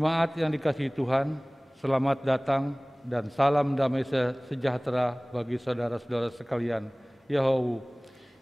Jemaat yang dikasihi Tuhan, selamat datang dan salam damai sejahtera bagi saudara-saudara sekalian. Yahoo.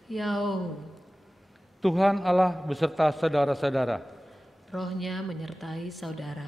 Yahoo. Tuhan Allah beserta saudara-saudara. Rohnya menyertai saudara.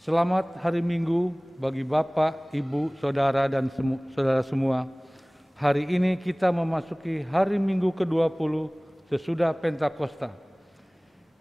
Selamat hari Minggu bagi Bapak, Ibu, Saudara, dan semu saudara semua. Hari ini kita memasuki hari Minggu ke-20 sesudah Pentakosta.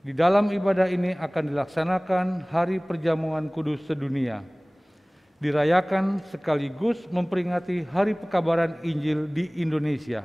Di dalam ibadah ini akan dilaksanakan Hari Perjamuan Kudus Sedunia. Dirayakan sekaligus memperingati Hari Pekabaran Injil di Indonesia.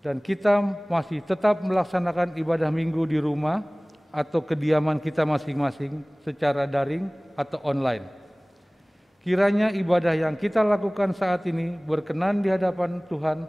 Dan kita masih tetap melaksanakan ibadah minggu di rumah atau kediaman kita masing-masing secara daring atau online. Kiranya ibadah yang kita lakukan saat ini berkenan di hadapan Tuhan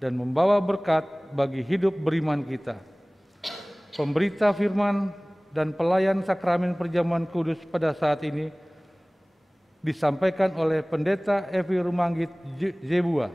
dan membawa berkat bagi hidup beriman kita. Pemberita firman dan pelayan sakramen perjamuan kudus pada saat ini disampaikan oleh Pendeta Evi Rumanggit Zebua.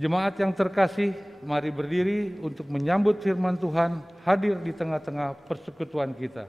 Jemaat yang terkasih, mari berdiri untuk menyambut firman Tuhan hadir di tengah-tengah persekutuan kita.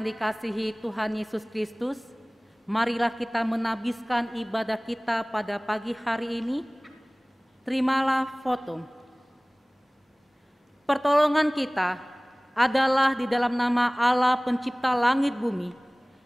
Dikasihi Tuhan Yesus Kristus, marilah kita menabiskan ibadah kita pada pagi hari ini. Terimalah foto. Pertolongan kita adalah di dalam nama Allah pencipta langit bumi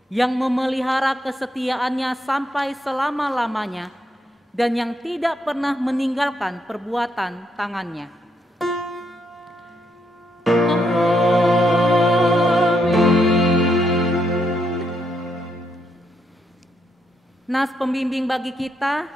yang memelihara kesetiaannya sampai selama-lamanya dan yang tidak pernah meninggalkan perbuatan tangannya. Nas pembimbing bagi kita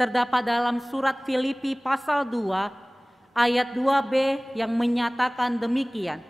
terdapat dalam surat Filipi pasal 2 ayat 2b yang menyatakan demikian.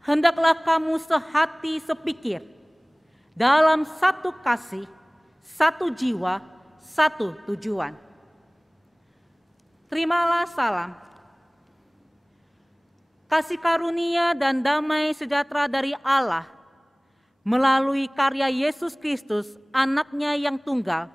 Hendaklah kamu sehati sepikir dalam satu kasih, satu jiwa, satu tujuan. Terimalah salam. Kasih karunia dan damai sejahtera dari Allah melalui karya Yesus Kristus, anaknya yang tunggal,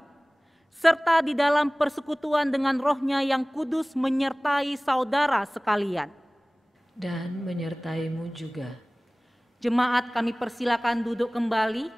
serta di dalam persekutuan dengan rohnya yang kudus menyertai saudara sekalian. Dan menyertaimu juga. Jemaat kami persilakan duduk kembali.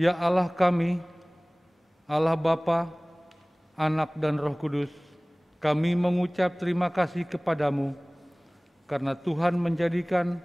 Ya Allah kami, Allah Bapa, Anak dan Roh Kudus, kami mengucap terima kasih kepadamu karena Tuhan menjadikan,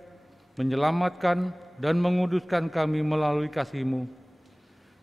menyelamatkan, dan menguduskan kami melalui kasih-Mu.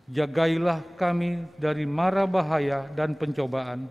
Jagailah kami dari mara bahaya dan pencobaan.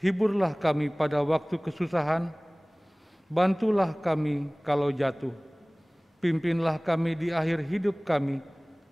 Hiburlah kami pada waktu kesusahan, bantulah kami kalau jatuh. Pimpinlah kami di akhir hidup kami,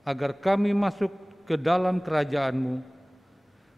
agar kami masuk ke dalam kerajaan-Mu.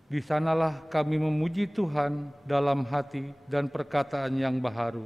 Di sanalah kami memuji Tuhan dalam hati dan perkataan yang baharu.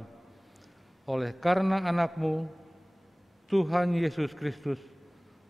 Oleh karena anakmu, Tuhan Yesus Kristus,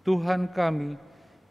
Tuhan kami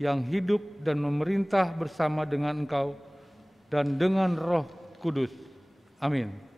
yang hidup dan memerintah bersama dengan Engkau dan dengan Roh Kudus. Amin.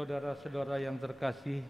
Saudara-saudara yang terkasih,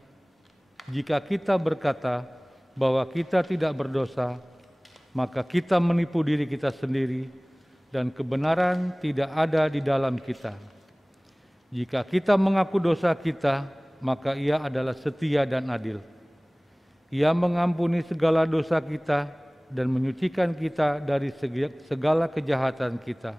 jika kita berkata bahwa kita tidak berdosa, maka kita menipu diri kita sendiri dan kebenaran tidak ada di dalam kita. Jika kita mengaku dosa kita, maka Ia adalah setia dan adil. Ia mengampuni segala dosa kita dan menyucikan kita dari segala kejahatan kita.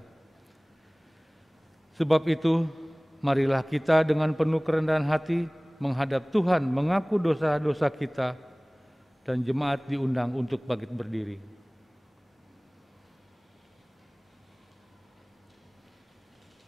Sebab itu, marilah kita dengan penuh kerendahan hati menghadap Tuhan mengaku dosa-dosa kita dan jemaat diundang untuk bangkit berdiri.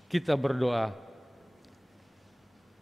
Kita berdoa.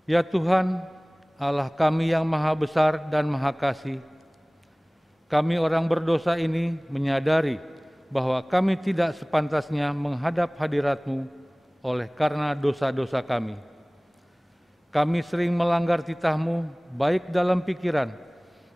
Ya Tuhan, Allah kami yang maha besar dan maha kasih, kami orang berdosa ini menyadari bahwa kami tidak sepantasnya menghadap hadirat-Mu oleh karena dosa-dosa kami. Kami sering melanggar titah-Mu baik dalam pikiran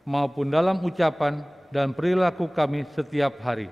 maupun dalam ucapan dan perilaku kami setiap hari.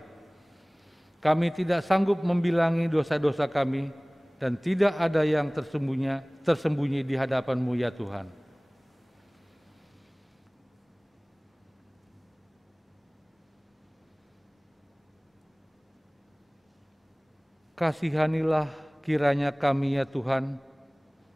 Kami tidak sanggup membilangi dosa-dosa kami dan tidak ada yang tersembunyi, tersembunyi di hadapan-Mu ya Tuhan. Kasihanilah kiranya kami ya Tuhan,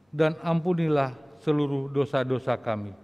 dan ampunilah seluruh dosa-dosa kami.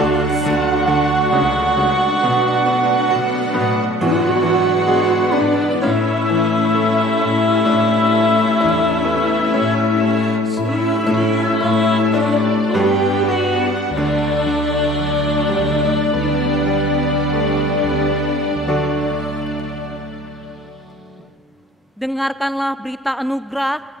berita anugerah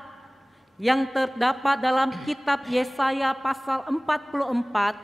yang terdapat dalam kitab Yesaya pasal 44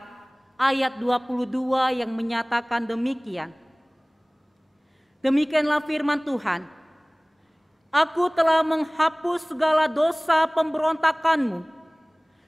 ayat 22 yang menyatakan demikian. Demikianlah firman Tuhan. Aku telah menghapus segala dosa pemberontakanmu,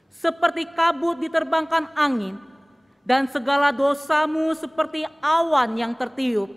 seperti kabut diterbangkan angin, dan segala dosamu seperti awan yang tertiup.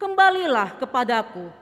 Kembalilah kepadaku,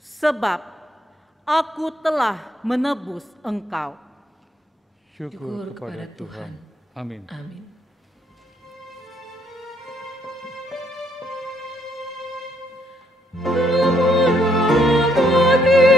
sebab aku telah menebus engkau. Syukur kepada Tuhan. Amin. Amin. Seperti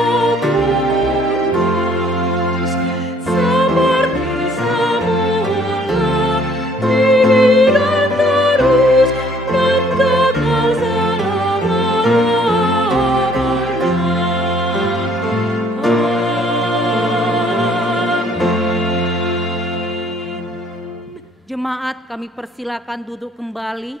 Kami persilakan duduk kembali.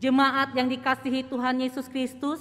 Jemaat yang dikasihi Tuhan Yesus Kristus,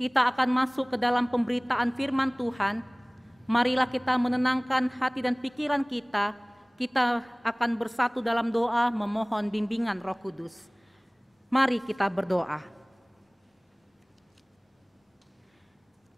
kita akan masuk ke dalam pemberitaan firman Tuhan. Marilah kita menenangkan hati dan pikiran kita. Kita akan bersatu dalam doa memohon bimbingan Roh Kudus. Mari kita berdoa.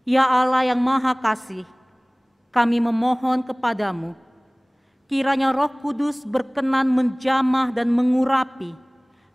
Ya Allah yang Maha Kasih, kami memohon kepadamu, kiranya Roh Kudus berkenan menjamah dan mengurapi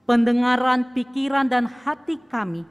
pendengaran, pikiran, dan hati kami,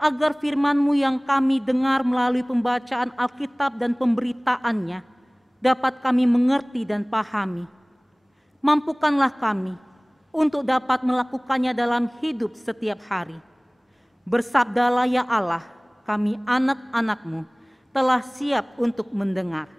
agar firman-Mu yang kami dengar melalui pembacaan Alkitab dan pemberitaannya dapat kami mengerti dan pahami. Mampukanlah kami untuk dapat melakukannya dalam hidup setiap hari. Bersabdalah ya Allah, kami anak-anak-Mu telah siap untuk mendengar.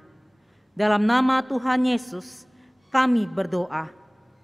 Dalam nama Tuhan Yesus, kami berdoa.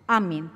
Amin.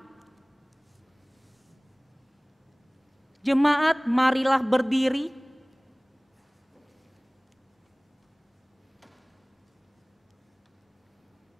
Jemaat, marilah berdiri.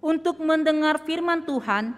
Untuk mendengar firman Tuhan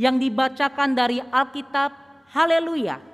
yang dibacakan dari Alkitab, haleluya.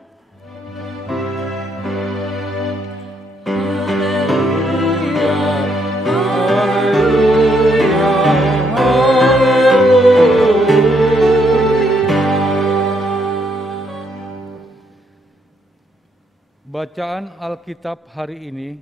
Bacaan Alkitab hari ini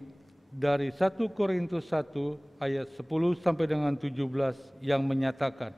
dari 1 Korintus 1 ayat 10 sampai dengan 17 yang menyatakan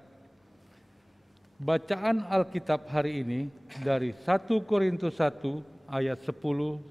Bacaan Alkitab hari ini dari 1 Korintus 1 ayat 10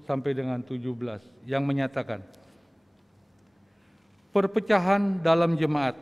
sampai dengan 17 yang menyatakan Perpecahan dalam jemaat.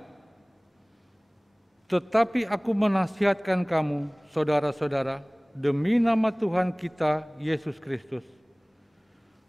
Tetapi aku menasihatkan kamu, saudara-saudara, demi nama Tuhan kita Yesus Kristus,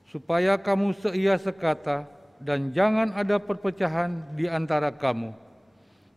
supaya kamu seia sekata dan jangan ada perpecahan di antara kamu,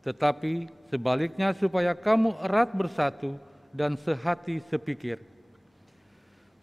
tetapi sebaliknya supaya kamu erat bersatu dan sehati sepikir.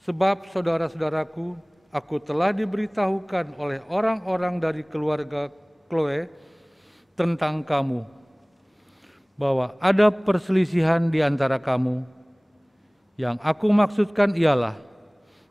Sebab saudara-saudaraku, aku telah diberitahukan oleh orang-orang dari keluarga Chloe tentang kamu, bahwa ada perselisihan di antara kamu. Yang aku maksudkan ialah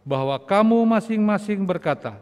bahwa kamu masing-masing berkata,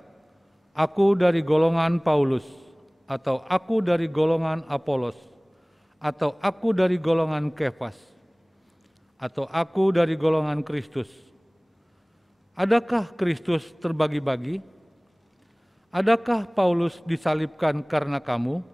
"Aku dari golongan Paulus," atau "Aku dari golongan Apolos," atau "Aku dari golongan Kefas," atau "Aku dari golongan Kristus." Adakah Kristus terbagi-bagi? Adakah Paulus disalibkan karena kamu?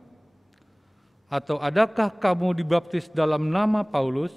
Atau adakah kamu dibaptis dalam nama Paulus?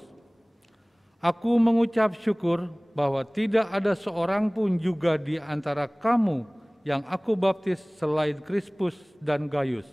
Aku mengucap syukur bahwa tidak ada seorang pun juga di antara kamu yang aku baptis selain Krispus dan Gaius.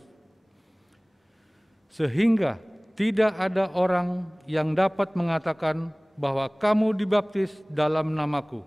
Sehingga tidak ada orang yang dapat mengatakan bahwa kamu dibaptis dalam namaku.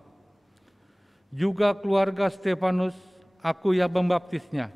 Juga keluarga Stefanus, aku yang membaptisnya.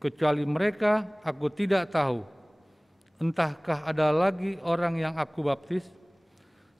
Kecuali mereka, aku tidak tahu. Entahkah ada lagi orang yang aku baptis?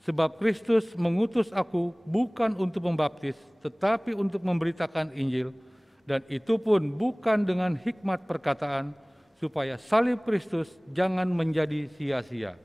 Sebab Kristus mengutus aku bukan untuk membaptis, tetapi untuk memberitakan Injil, dan itu pun bukan dengan hikmat perkataan, supaya salib Kristus jangan menjadi sia-sia.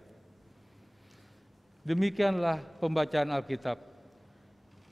Demikianlah pembacaan Alkitab.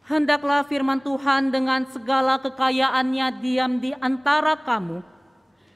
Hendaklah firman Tuhan dengan segala kekayaannya diam di antara kamu,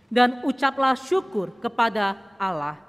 dan ucaplah syukur kepada Allah.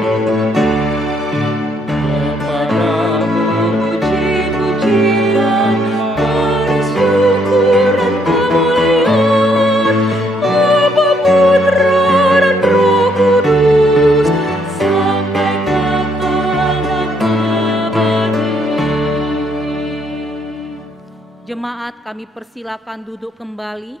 Kami persilakan duduk kembali.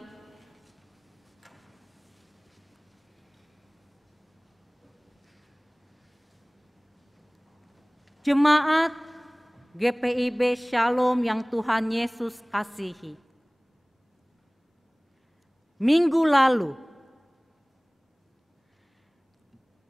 Jemaat GPIB Shalom yang Tuhan Yesus kasihi. Minggu lalu,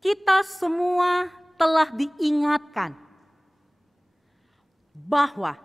kita semua telah diingatkan bahwa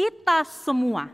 kita semua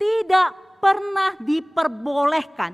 tidak pernah diperbolehkan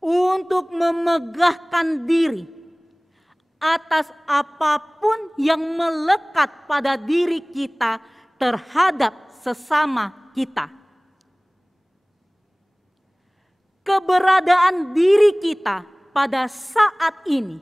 untuk memegahkan diri atas apa pun yang melekat pada diri kita terhadap sesama kita. Keberadaan diri kita pada saat ini,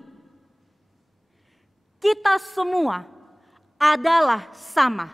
kita semua adalah sama.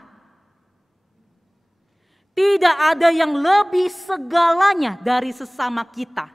Tidak ada yang lebih segalanya dari sesama kita.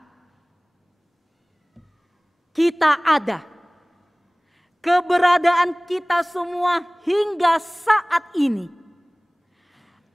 Kita ada keberadaan kita semua hingga saat ini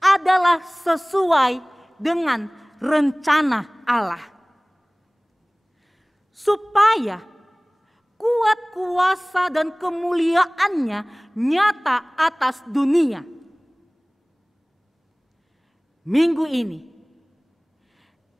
adalah sesuai dengan rencana Allah. Supaya kuat kuasa dan kemuliaannya nyata atas dunia. Minggu ini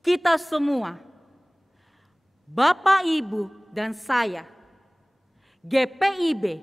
kita semua, Bapak, Ibu, dan saya GPIB,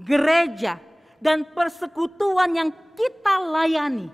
gereja, dan persekutuan yang kita layani.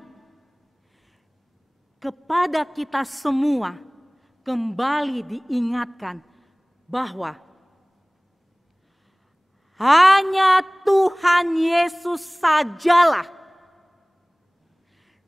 Kepada kita semua kembali diingatkan bahwa hanya Tuhan Yesus sajalah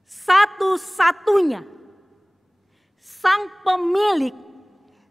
satu-satunya sang pemilik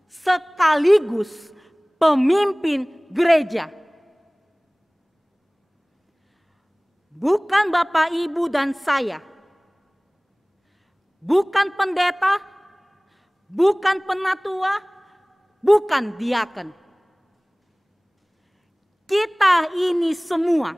sekaligus pemimpin gereja. bukan Bapak, Ibu, dan saya, bukan pendeta, bukan penatua, bukan diaken. Kita ini semua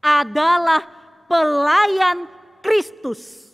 adalah pelayan Kristus.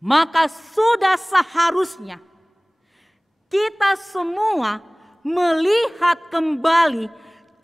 Maka sudah seharusnya kita semua melihat kembali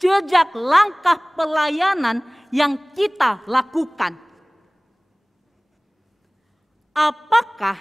jejak langkah pelayanan yang kita lakukan. Apakah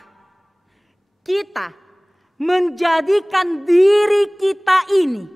kita menjadikan diri kita ini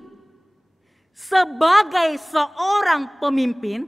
sebagai seorang pemimpin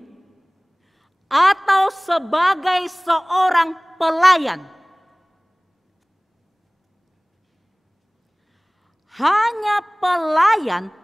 atau sebagai seorang pelayan? Hanya pelayan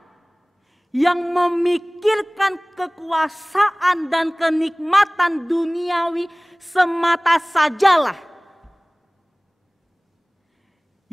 yang memikirkan kekuasaan dan kenikmatan duniawi semata sajalah.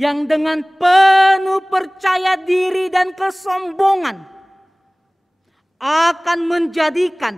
Yang dengan penuh percaya diri dan kesombongan akan menjadikan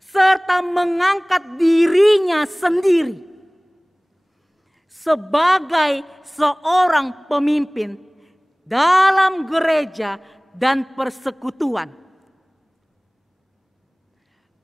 serta mengangkat dirinya sendiri sebagai seorang pemimpin dalam gereja dan persekutuan.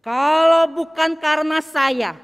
Kalau bukan karena saya,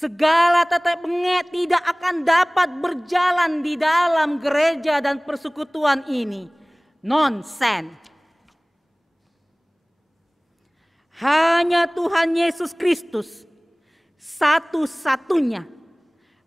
segala tetek bengek tidak akan dapat berjalan di dalam gereja dan persekutuan ini. Nonsen. Hanya Tuhan Yesus Kristus satu-satunya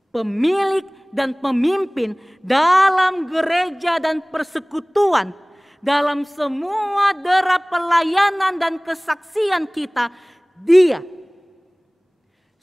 pemilik dan pemimpin dalam gereja dan persekutuan dalam semua derap pelayanan dan kesaksian kita, Dia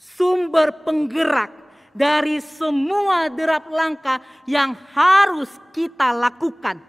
sumber penggerak dari semua derap langkah yang harus kita lakukan.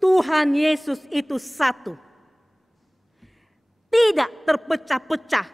Tuhan Yesus itu satu, tidak terpecah-pecah.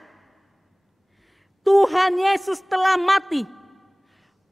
Tuhan Yesus telah mati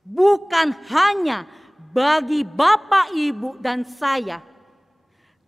bukan hanya bagi Bapak, Ibu, dan saya,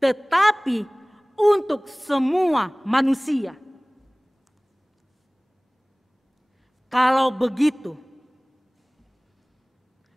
tetapi untuk semua manusia. Kalau begitu,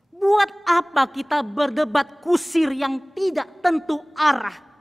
buat apa kita berdebat kusir yang tidak tentu arah?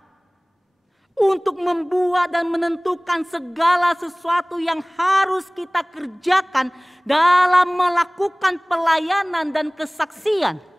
Untuk membuat dan menentukan segala sesuatu yang harus kita kerjakan dalam melakukan pelayanan dan kesaksian.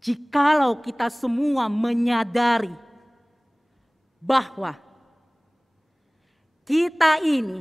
Jikalau kita semua menyadari bahwa kita ini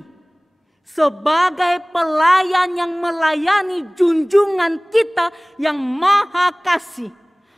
sebagai pelayan yang melayani junjungan kita yang maha kasih,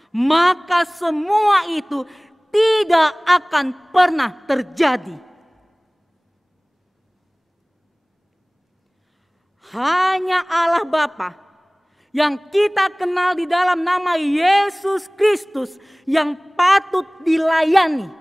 maka semua itu tidak akan pernah terjadi. Hanya Allah Bapa yang kita kenal di dalam nama Yesus Kristus yang patut dilayani.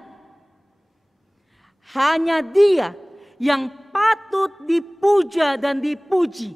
Hanya Dia yang patut dipuja dan dipuji.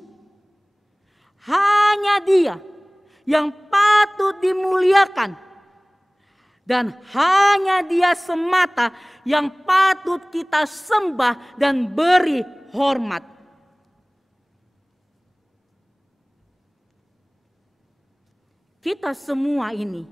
Hanya Dia yang patut dimuliakan. Dan hanya Dia semata yang patut kita sembah dan beri hormat. Kita semua ini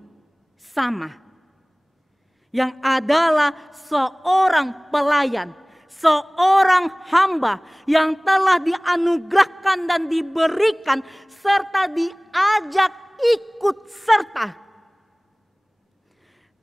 sama. Yang adalah seorang pelayan, seorang hamba yang telah dianugerahkan dan diberikan serta diajak ikut serta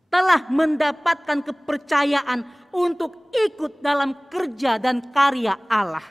telah mendapatkan kepercayaan untuk ikut dalam kerja dan karya Allah.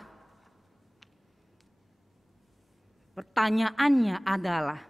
Pertanyaannya adalah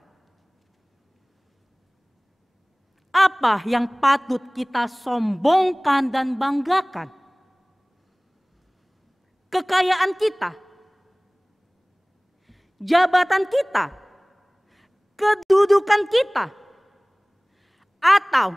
apa yang patut kita sombongkan dan banggakan? Kekayaan kita, jabatan kita, kedudukan kita, atau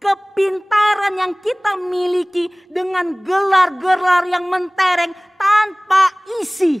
kepintaran yang kita miliki dengan gelar-gelar yang mentereng tanpa isi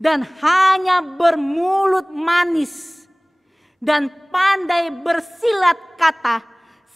dan hanya bermulut manis dan pandai bersilat kata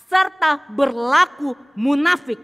serta berlaku munafik.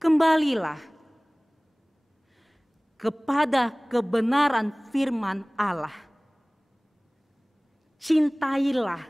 Kembalilah kepada kebenaran firman Allah. Cintailah,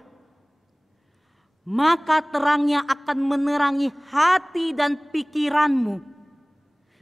maka terangnya akan menerangi hati dan pikiranmu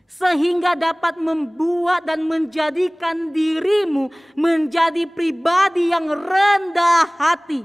sehingga dapat membuat dan menjadikan dirimu menjadi pribadi yang rendah hati.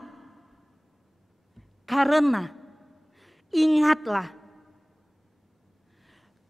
Karena ingatlah,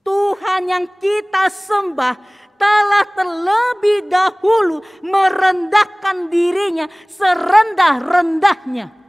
Tuhan yang kita sembah telah terlebih dahulu merendahkan dirinya serendah-rendahnya.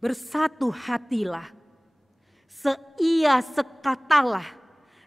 Bersatu hatilah, seia sekatalah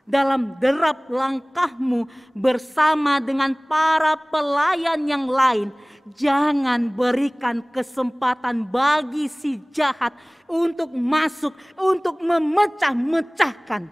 dalam derap langkahmu bersama dengan para pelayan yang lain. Jangan berikan kesempatan bagi si jahat untuk masuk, untuk memecah-mecahkan.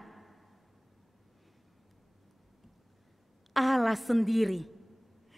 Allah sendiri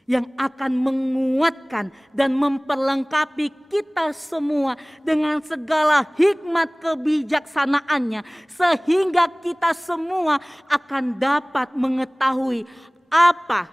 yang akan menguatkan dan memperlengkapi kita semua dengan segala hikmat kebijaksanaannya sehingga kita semua akan dapat mengetahui apa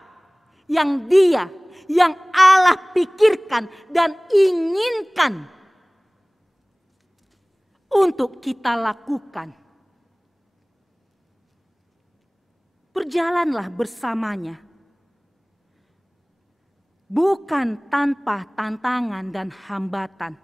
yang dia yang Allah pikirkan dan inginkan untuk kita lakukan. Berjalanlah bersamanya bukan tanpa tantangan dan hambatan.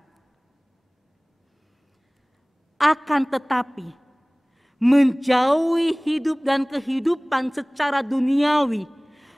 Akan tetapi, menjauhi hidup dan kehidupan secara duniawi,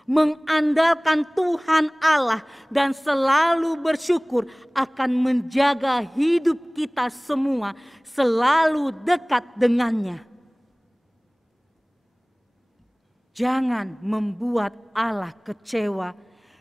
mengandalkan Tuhan Allah dan selalu bersyukur akan menjaga hidup kita semua selalu dekat dengannya. Jangan membuat Allah kecewa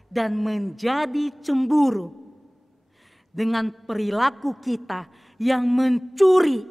dan menjadi cemburu dengan perilaku kita yang mencuri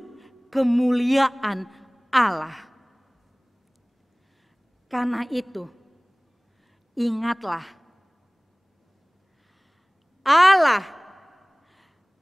kemuliaan Allah. Karena itu, ingatlah, Allah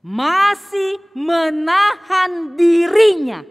masih menahan dirinya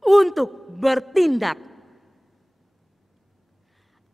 untuk bertindak.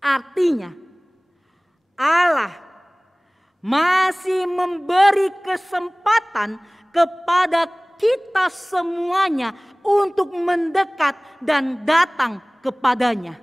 Artinya, Allah masih memberi kesempatan kepada kita semuanya untuk mendekat dan datang kepadanya.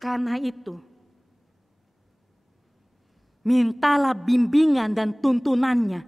Karena itu, mintalah bimbingan dan tuntunannya,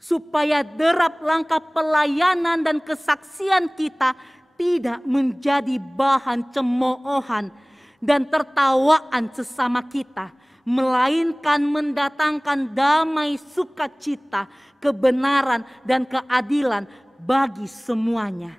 supaya derap langkah pelayanan dan kesaksian kita tidak menjadi bahan cemoohan dan tertawaan sesama kita, melainkan mendatangkan damai sukacita, kebenaran, dan keadilan bagi semuanya.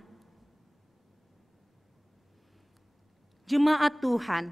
Jemaat Tuhan,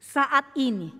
saat ini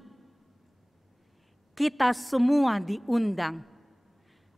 kita semua diundang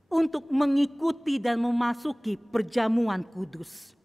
untuk mengikuti dan memasuki perjamuan kudus.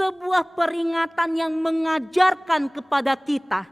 Sebuah peringatan yang mengajarkan kepada kita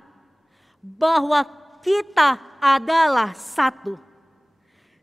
bahwa kita adalah satu.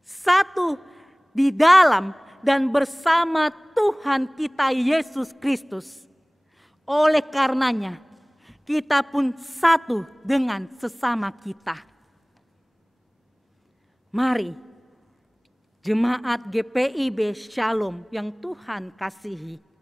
Satu di dalam dan bersama Tuhan kita Yesus Kristus. Oleh karenanya, kita pun satu dengan sesama kita. Mari jemaat GPIB Shalom yang Tuhan kasihi.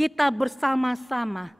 Kita bersama-sama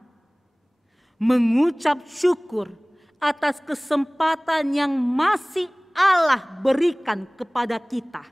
mengucap syukur atas kesempatan yang masih Allah berikan kepada kita.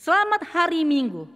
Selamat hari Minggu.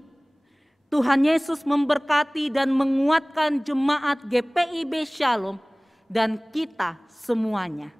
Tuhan Yesus memberkati dan menguatkan jemaat GPIB Shalom dan kita semuanya.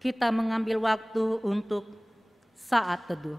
Kita mengambil waktu untuk saat teduh.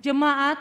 Jemaat,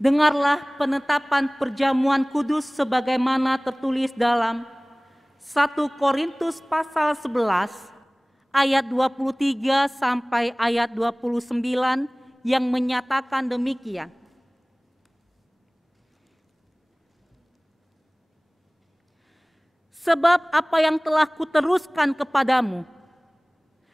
dengarlah penetapan perjamuan kudus sebagaimana tertulis dalam 1 Korintus pasal 11 ayat 23 sampai ayat 29 yang menyatakan demikian. Sebab apa yang telah kuteruskan kepadamu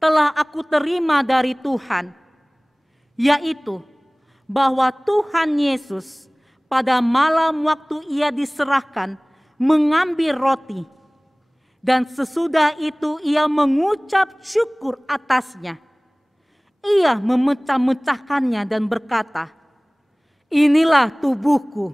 telah aku terima dari Tuhan, yaitu bahwa Tuhan Yesus pada malam waktu ia diserahkan mengambil roti dan sesudah itu ia mengucap syukur atasnya. Ia memecah-mecahkannya dan berkata, Inilah tubuhku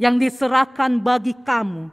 yang diserahkan bagi kamu.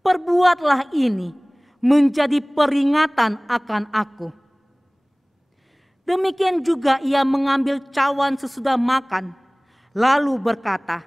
Perbuatlah ini menjadi peringatan akan aku. Demikian juga ia mengambil cawan sesudah makan, lalu berkata,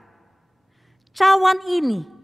"Cawan ini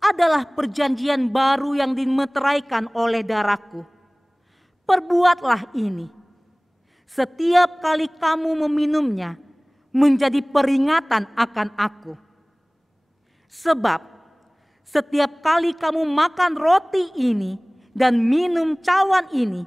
adalah perjanjian baru yang dimeteraikan oleh darahku. Perbuatlah ini setiap kali kamu meminumnya, menjadi peringatan akan aku. Sebab setiap kali kamu makan roti ini dan minum cawan ini,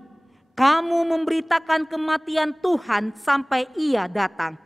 kamu memberitakan kematian Tuhan sampai Ia datang.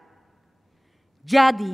Jadi,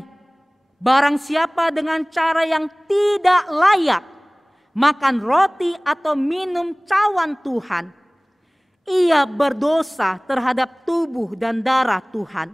barang siapa dengan cara yang tidak layak makan roti atau minum cawan Tuhan, ia berdosa terhadap tubuh dan darah Tuhan.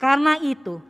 Karena itu,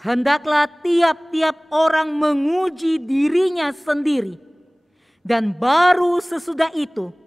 hendaklah tiap-tiap orang menguji dirinya sendiri, dan baru sesudah itu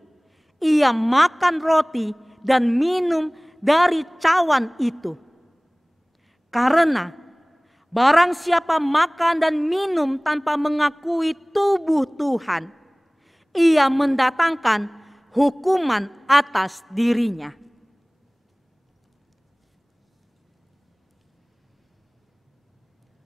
ia makan roti dan minum dari cawan itu. Karena barang siapa makan dan minum tanpa mengakui tubuh Tuhan, ia mendatangkan hukuman atas dirinya.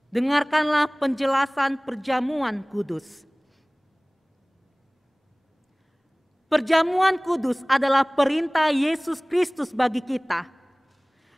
Dengarkanlah penjelasan perjamuan kudus. Perjamuan kudus adalah perintah Yesus Kristus bagi kita,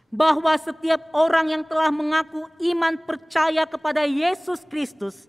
bahwa setiap orang yang telah mengaku iman percaya kepada Yesus Kristus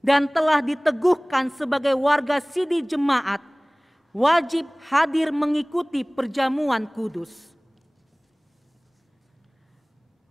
dan telah diteguhkan sebagai warga sidi jemaat, wajib hadir mengikuti perjamuan kudus.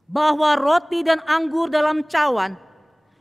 Bahwa roti dan anggur dalam cawan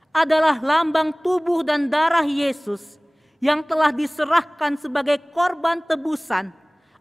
adalah lambang tubuh dan darah Yesus yang telah diserahkan sebagai korban tebusan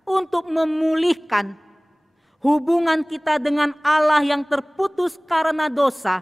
untuk memulihkan hubungan kita dengan Allah yang terputus karena dosa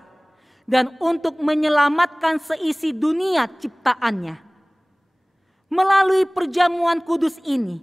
dan untuk menyelamatkan seisi dunia ciptaannya. Melalui perjamuan kudus ini,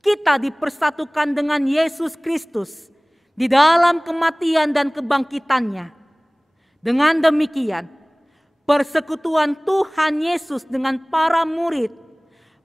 kita dipersatukan dengan Yesus Kristus di dalam kematian dan kebangkitannya. Dengan demikian, persekutuan Tuhan Yesus dengan para murid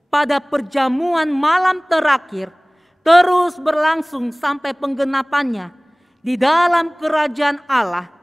pada perjamuan malam terakhir terus berlangsung sampai penggenapannya di dalam kerajaan Allah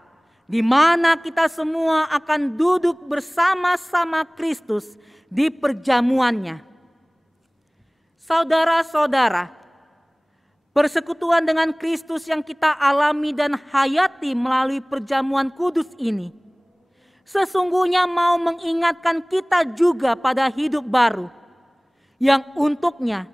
di mana kita semua akan duduk bersama-sama Kristus di perjamuannya. Saudara-saudara, persekutuan dengan Kristus yang kita alami dan hayati melalui perjamuan kudus ini sesungguhnya mau mengingatkan kita juga pada hidup baru yang untuknya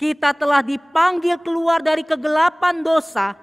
kita telah dipanggil keluar dari kegelapan dosa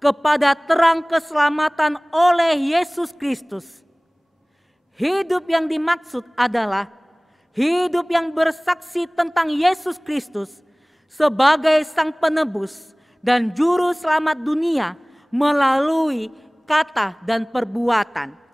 kepada terang keselamatan oleh Yesus Kristus. Hidup yang dimaksud adalah hidup yang bersaksi tentang Yesus Kristus sebagai Sang Penebus dan Juru Selamat dunia melalui kata dan perbuatan.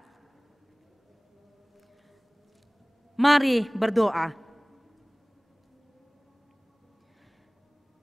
Mari berdoa.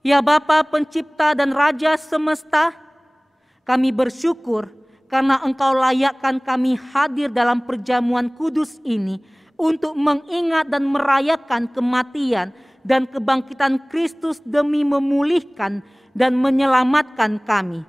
Ya Bapa pencipta dan Raja semesta, kami bersyukur karena Engkau layakkan kami hadir dalam perjamuan kudus ini untuk mengingat dan merayakan kematian dan kebangkitan Kristus demi memulihkan dan menyelamatkan kami.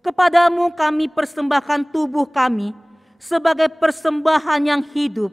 Kepadamu kami persembahkan tubuh kami sebagai persembahan yang hidup,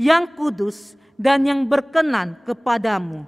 yang kudus, dan yang berkenan kepadamu.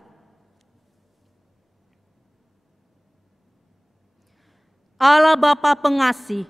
Allah Bapa pengasih,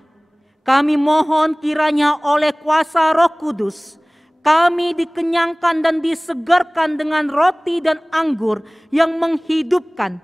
kami mohon kiranya oleh kuasa roh kudus, kami dikenyangkan dan disegarkan dengan roti dan anggur yang menghidupkan,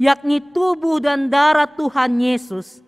yakni tubuh dan darah Tuhan Yesus.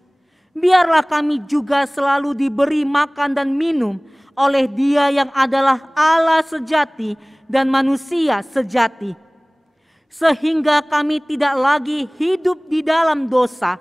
Biarlah kami juga selalu diberi makan dan minum oleh Dia yang adalah Allah sejati dan manusia sejati, sehingga kami tidak lagi hidup di dalam dosa,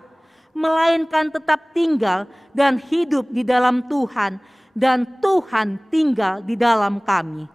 melainkan tetap tinggal dan hidup di dalam Tuhan, dan Tuhan tinggal di dalam kami.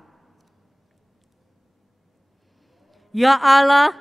Ya Allah,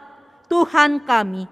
Tuhan kami,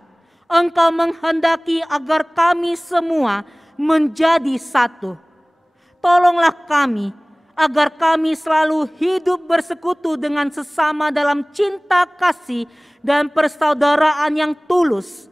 Engkau menghendaki agar kami semua menjadi satu. Tolonglah kami agar kami selalu hidup bersekutu dengan sesama dalam cinta kasih dan persaudaraan yang tulus,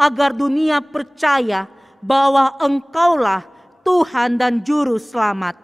agar dunia percaya bahwa Engkaulah Tuhan dan Juru Selamat.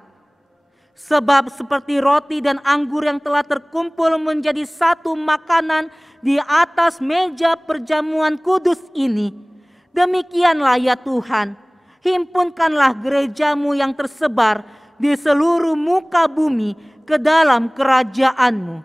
Sebab seperti roti dan anggur yang telah terkumpul menjadi satu makanan di atas meja perjamuan kudus ini, demikianlah ya Tuhan, himpunkanlah gerejamu yang tersebar di seluruh muka bumi ke dalam kerajaanmu.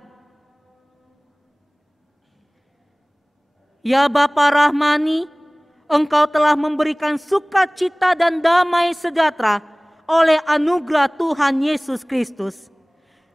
Ya Bapa Rahmani, Engkau telah memberikan sukacita dan damai sejahtera oleh anugerah Tuhan Yesus Kristus.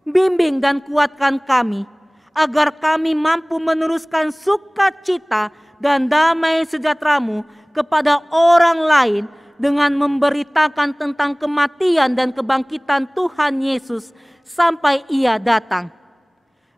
Bimbing dan kuatkan kami agar kami mampu meneruskan sukacita dan damai sejahteramu kepada orang lain dengan memberitakan tentang kematian dan kebangkitan Tuhan Yesus sampai ia datang.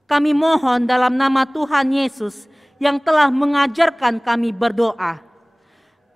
Kami mohon dalam nama Tuhan Yesus yang telah mengajarkan kami berdoa.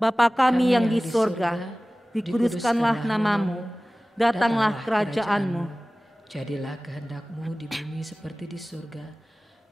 Bapa kami yang di surga, dikuduskanlah namamu, datanglah kerajaanmu. Jadilah kehendakmu di bumi seperti di surga.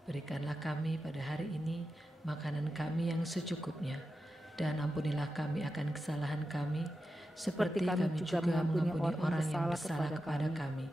Berikanlah kami pada hari ini makanan kami yang secukupnya. Dan ampunilah kami akan kesalahan kami, seperti kami, juga mengampuni orang yang bersalah kepada kami.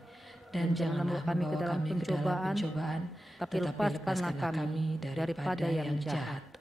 Dan janganlah kami ke dalam pencobaan, tapi lepaskanlah kami daripada yang jahat.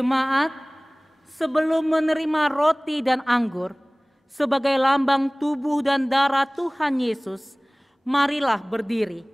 Jemaat, sebelum menerima roti dan anggur sebagai lambang tubuh dan darah Tuhan Yesus, marilah berdiri.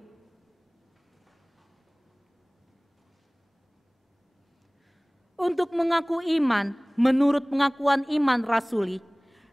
Untuk mengaku iman menurut pengakuan iman rasuli,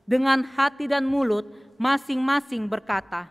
dengan hati dan mulut masing-masing berkata,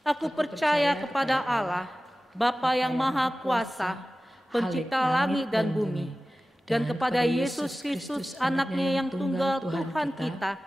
Aku percaya kepada Allah, Bapa yang Maha Kuasa, pencipta langit dan bumi, dan kepada Yesus Kristus anaknya yang tunggal Tuhan kita,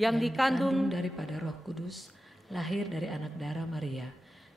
yang dikandung daripada Roh Kudus, lahir dari anak darah Maria,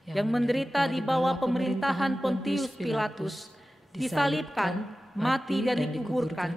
yang menderita di bawah pemerintahan Pontius Pilatus, disalibkan, mati dan dikuburkan,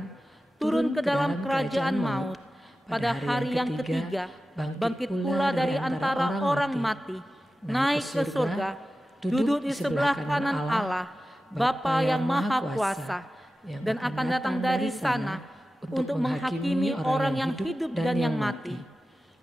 turun ke dalam kerajaan maut, pada hari yang ketiga bangkit pula dari antara orang mati, naik ke surga, duduk di sebelah kanan Allah, Bapa yang Maha Kuasa, dan akan datang dari sana untuk menghakimi orang yang hidup dan yang mati.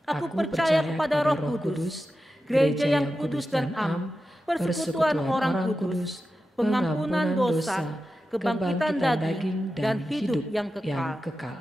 Aku percaya kepada Roh Kudus, gereja yang kudus dan am, persekutuan orang kudus, pengampunan dosa, kebangkitan daging, dan hidup yang kekal. kekal.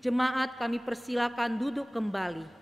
Jemaat kami persilakan duduk kembali.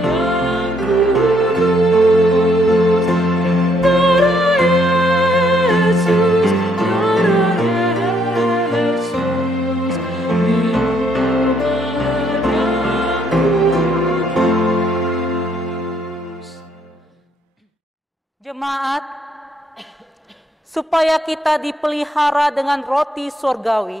Kita dipelihara dengan roti surgawi,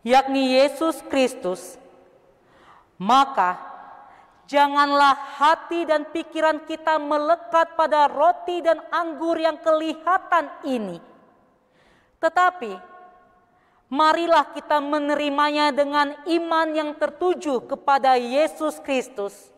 yakni Yesus Kristus, maka janganlah hati dan pikiran kita melekat pada roti dan anggur yang kelihatan ini, tetapi marilah kita menerimanya dengan iman yang tertuju kepada Yesus Kristus,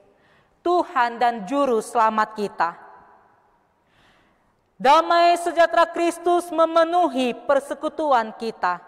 Tuhan dan Juru Selamat kita. Damai sejahtera Kristus memenuhi persekutuan kita.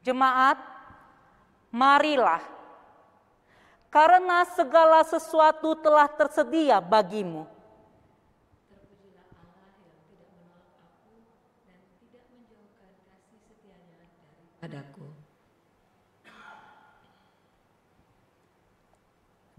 Jemaat, marilah, karena segala sesuatu telah tersedia bagimu.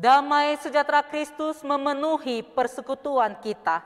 Damai sejahtera Kristus memenuhi persekutuan kita.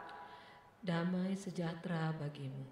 Damai sejahtera bagimu.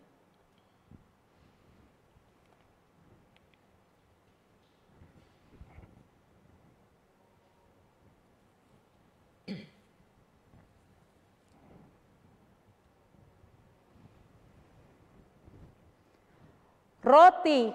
Roti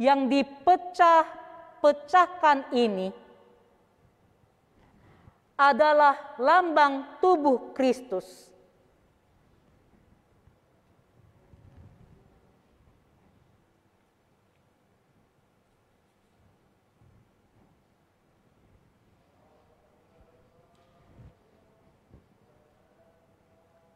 yang dipecah-pecahkan ini adalah lambang tubuh Kristus.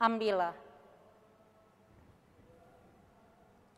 Ambillah.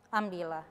Ambillah.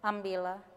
Ambillah.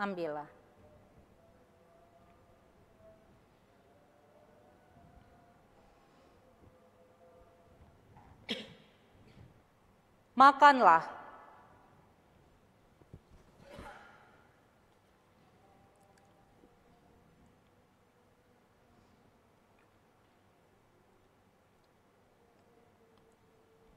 Ambillah. Makanlah.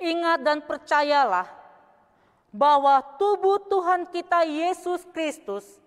Ingat dan percayalah bahwa tubuh Tuhan kita Yesus Kristus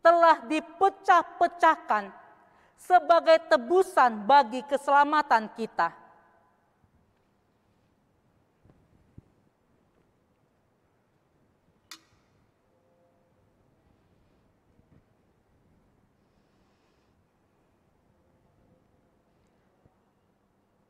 telah dipecah-pecahkan sebagai tebusan bagi keselamatan kita.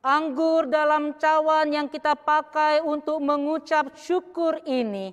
Anggur dalam cawan yang kita pakai untuk mengucap syukur ini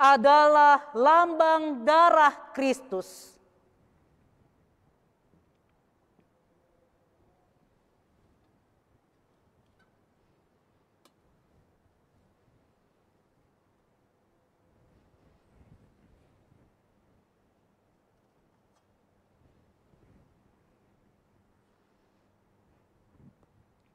adalah lambang darah Kristus.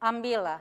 Ambillah.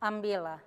Ambillah.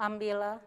Ambillah.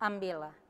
Ambillah.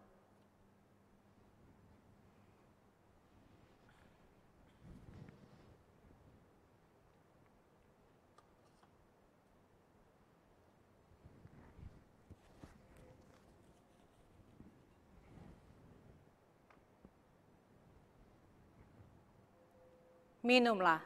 Minumlah.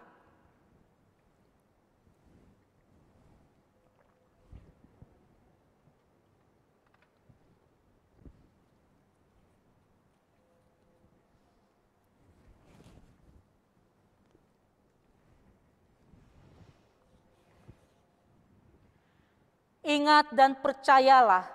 Ingat dan percayalah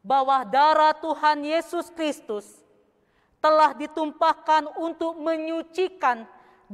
bahwa darah Tuhan Yesus Kristus telah ditumpahkan untuk menyucikan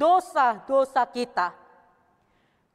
dosa-dosa kita.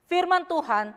Firman Tuhan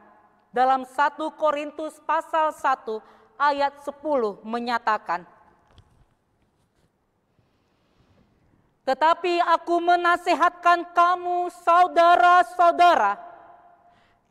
dalam 1 Korintus pasal 1 ayat 10 menyatakan, Tetapi aku menasehatkan kamu saudara-saudara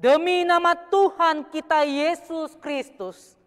demi nama Tuhan kita Yesus Kristus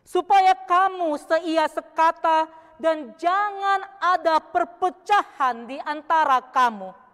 supaya kamu seia sekata dan jangan ada perpecahan di antara kamu.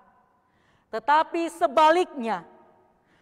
Tetapi sebaliknya,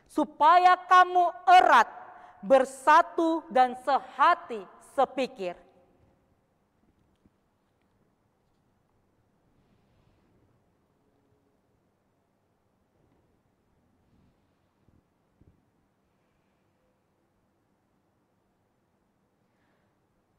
supaya kamu erat, bersatu dan sehati sepikir.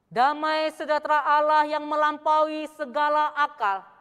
Damai sejahtera Allah yang melampaui segala akal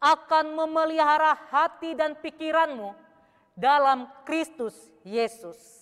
akan memelihara hati dan pikiranmu dalam Kristus Yesus.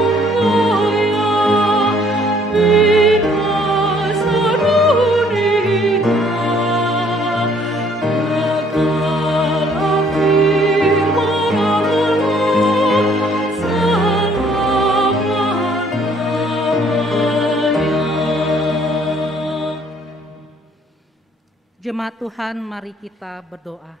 Mari kita berdoa.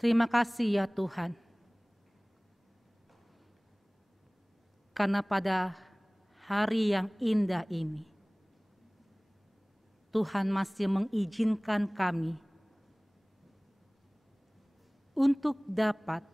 Terima kasih ya Tuhan. Karena pada hari yang indah ini, Tuhan masih mengizinkan kami untuk dapat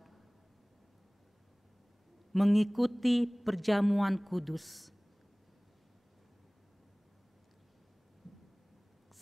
mengikuti perjamuan kudus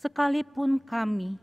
sekalipun kami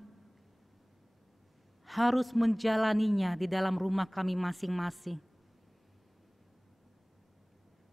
harus menjalaninya di dalam rumah kami masing-masing.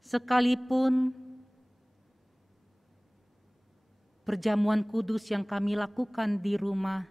Sekalipun perjamuan kudus yang kami lakukan di rumah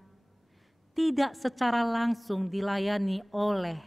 tidak secara langsung dilayani oleh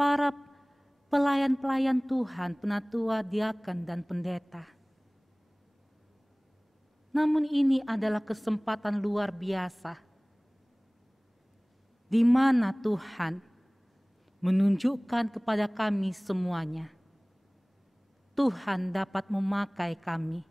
para pelayan-pelayan Tuhan, penatua, diakan, dan pendeta. Namun ini adalah kesempatan luar biasa di mana Tuhan menunjukkan kepada kami semuanya. Tuhan dapat memakai kami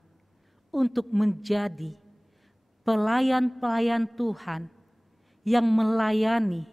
untuk menjadi pelayan-pelayan Tuhan yang melayani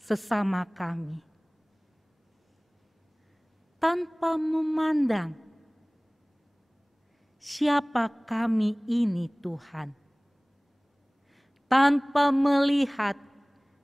sesama kami tanpa memandang siapa kami ini Tuhan. Tanpa melihat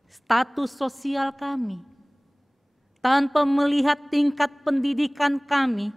status sosial kami. Tanpa melihat tingkat pendidikan kami.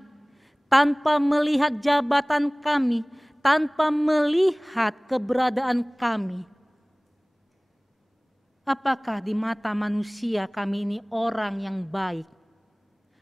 Tanpa melihat jabatan kami. Tanpa melihat keberadaan kami. Apakah di mata manusia kami ini orang yang baik?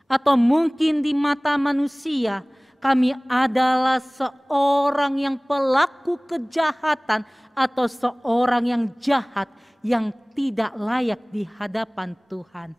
Atau mungkin di mata manusia kami adalah seorang yang pelaku kejahatan atau seorang yang jahat yang tidak layak di hadapan Tuhan.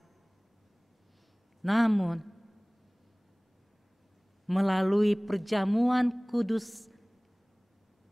Namun, melalui perjamuan kudus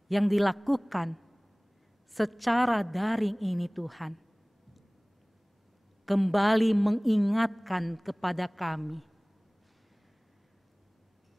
yang dilakukan secara daring ini Tuhan, kembali mengingatkan kepada kami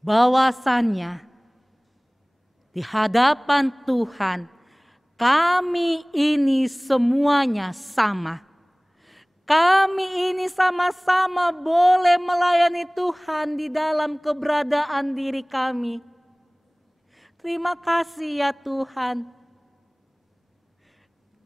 bahwasannya di hadapan Tuhan kami ini semuanya sama. Kami ini sama-sama boleh melayani Tuhan di dalam keberadaan diri kami. Terima kasih ya Tuhan.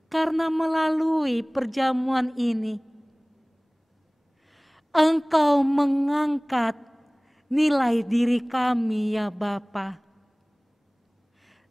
Karena melalui perjamuan ini, Engkau mengangkat nilai diri kami ya Bapa.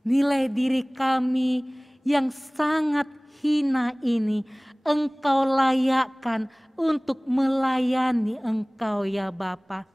Nilai diri kami yang sangat hina ini engkau layakkan untuk melayani engkau ya Bapa.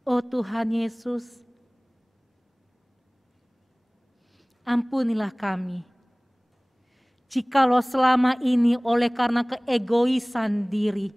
Oh Tuhan Yesus, ampunilah kami. Jikalau selama ini oleh karena keegoisan diri,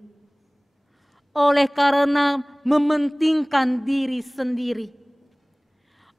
oleh karena mementingkan diri sendiri,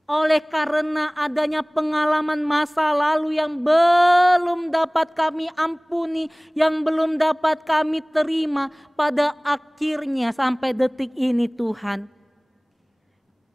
oleh karena adanya pengalaman masa lalu yang belum dapat kami ampuni, yang belum dapat kami terima pada akhirnya sampai detik ini Tuhan.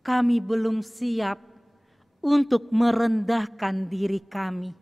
Kami belum siap untuk merendahkan diri kami.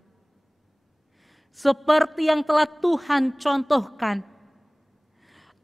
Seperti yang telah Tuhan contohkan,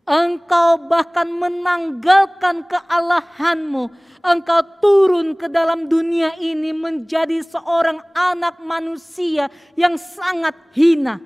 Engkau bahkan menanggalkan kealahanmu. Engkau turun ke dalam dunia ini menjadi seorang anak manusia yang sangat hina.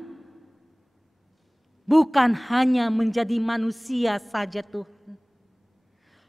Bukan hanya menjadi manusia saja Tuhan.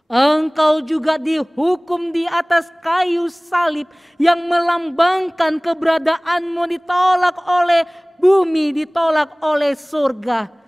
Engkau juga dihukum di atas kayu salib yang melambangkan keberadaanmu ditolak oleh bumi, ditolak oleh surga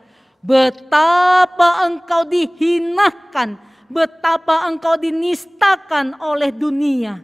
Betapa engkau dihinakan, betapa engkau dinistakan oleh dunia.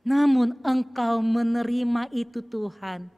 Namun engkau menerima itu Tuhan.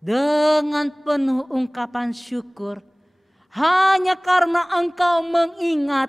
Dengan penuh ungkapan syukur. Hanya karena engkau mengingat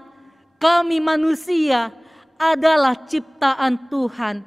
kami manusia adalah ciptaan Tuhan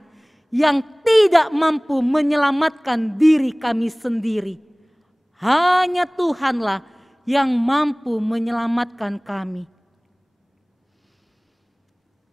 yang tidak mampu menyelamatkan diri kami sendiri hanya Tuhanlah yang mampu menyelamatkan kami.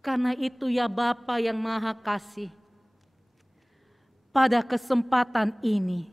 Karena itu ya Bapa yang Maha Kasih, pada kesempatan ini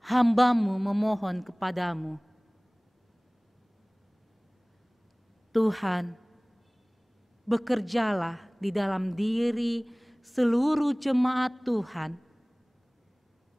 hambamu memohon kepadamu. Tuhan, bekerjalah di dalam diri seluruh jemaat Tuhan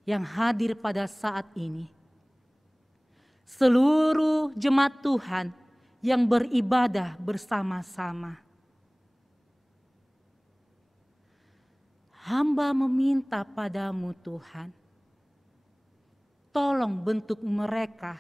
yang hadir pada saat ini. Seluruh jemaat Tuhan yang beribadah bersama-sama. hamba meminta padamu Tuhan, tolong bentuk mereka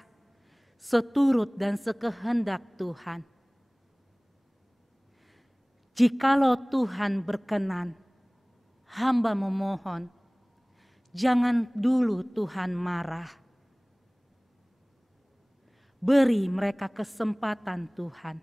seturut dan sekehendak Tuhan. Jikalau Tuhan berkenan, hamba memohon, jangan dulu Tuhan marah. Beri mereka kesempatan Tuhan.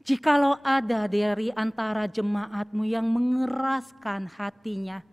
Jikalau ada dari antara jemaatmu yang mengeraskan hatinya,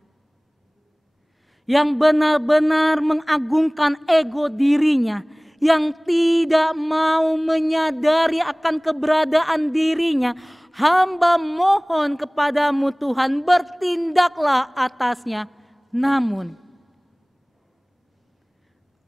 yang benar-benar mengagungkan ego dirinya, yang tidak mau menyadari akan keberadaan dirinya, hamba mohon kepadamu Tuhan bertindaklah atasnya. Namun,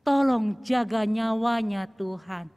tolong jaga nyawanya Tuhan.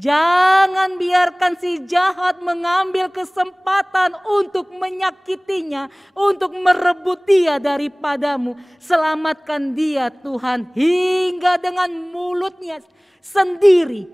Jangan biarkan si jahat mengambil kesempatan untuk menyakitinya, untuk merebut dia daripadamu. Selamatkan dia Tuhan hingga dengan mulutnya sendiri.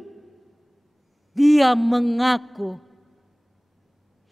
Dia mengaku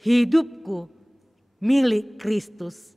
hidupku milik Kristus.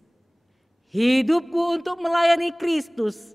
Hidupku untuk melayani Kristus.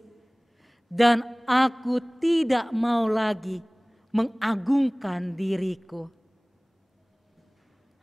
Dan aku tidak mau lagi mengagungkan diriku.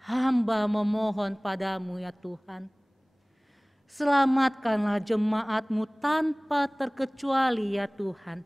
Hamba memohon padamu ya Tuhan. Selamatkanlah jemaatmu tanpa terkecuali ya Tuhan.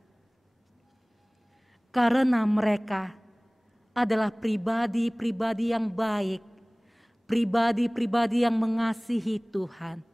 Karena mereka adalah pribadi-pribadi yang baik. Pribadi-pribadi yang mengasihi Tuhan.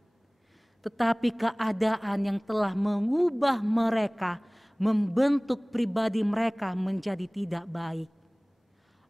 Tetapi keadaan yang telah mengubah mereka membentuk pribadi mereka menjadi tidak baik.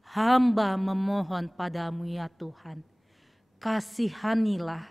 Hamba memohon padamu ya Tuhan, kasihanilah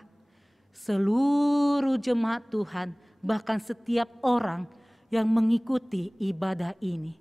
seluruh jemaat Tuhan, bahkan setiap orang yang mengikuti ibadah ini.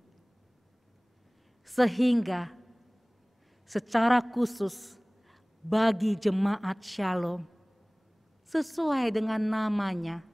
Sehingga secara khusus bagi jemaat Shalom, sesuai dengan namanya,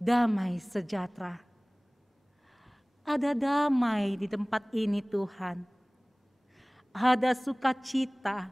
damai sejahtera ada damai di tempat ini Tuhan. Ada sukacita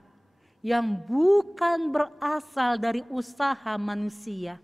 yang bukan berasal dari usaha manusia.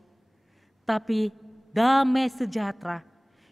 Tapi damai sejahtera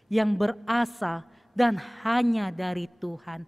yang berasal dan hanya dari Tuhan.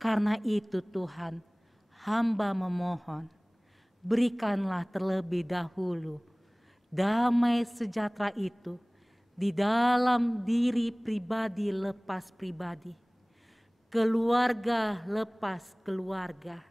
Karena itu Tuhan, hamba memohon, berikanlah terlebih dahulu damai sejahtera itu di dalam diri pribadi lepas pribadi, keluarga lepas keluarga,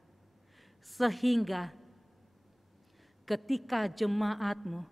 sehingga ketika jemaatmu,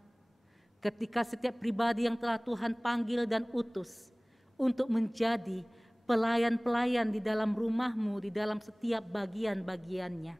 ketika setiap pribadi yang telah Tuhan panggil dan utus untuk menjadi pelayan-pelayan di dalam rumahmu, di dalam setiap bagian-bagiannya,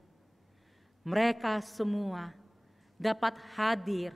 mereka semua dapat hadir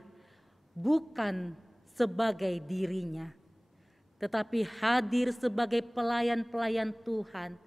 bukan sebagai dirinya, tetapi hadir sebagai pelayan-pelayan Tuhan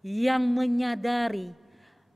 yang menyadari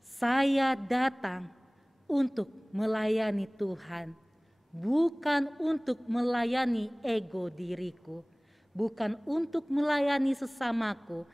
saya datang untuk melayani Tuhan, bukan untuk melayani ego diriku, bukan untuk melayani sesamaku,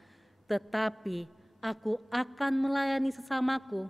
tetapi aku akan melayani sesamaku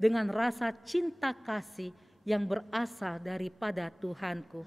dengan rasa cinta kasih yang berasal daripada Tuhanku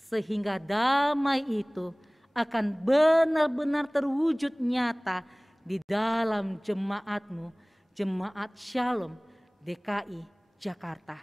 sehingga damai itu akan benar-benar terwujud nyata di dalam jemaatmu, jemaat Shalom DKI Jakarta.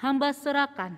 Hamba serahkan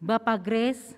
Bapak Grace,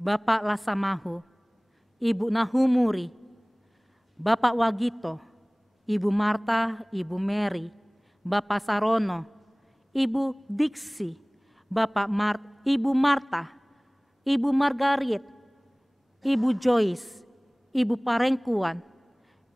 Bapak Lasamahu, Ibu Nahumuri, Bapak Wagito, Ibu Marta, Ibu Mary, Bapak Sarono, Ibu Diksi, Bapak Mart, Ibu Marta, Ibu Margaret, Ibu Joyce, Ibu Parengkuan,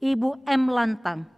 Ibu M. Lantang,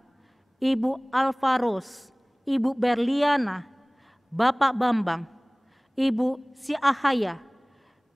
Ibu Alvaros, Ibu Berliana, Bapak Bambang, Ibu Siahaya,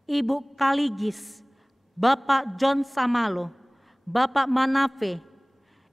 Ibu Kaligis, Bapak John Samalo, Bapak Manafe,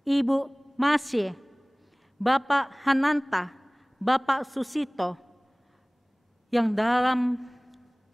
Ibu Masye, Bapak Hananta, Bapak Susito, yang dalam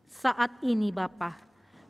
saat ini Bapak,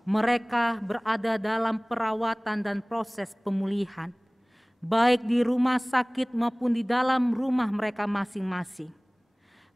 mereka berada dalam perawatan dan proses pemulihan. baik di rumah sakit maupun di dalam rumah mereka masing-masing.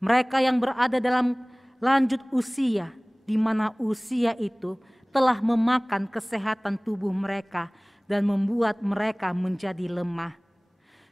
Mereka yang berada dalam lanjut usia, di mana usia itu telah memakan kesehatan tubuh mereka dan membuat mereka menjadi lemah.